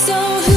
So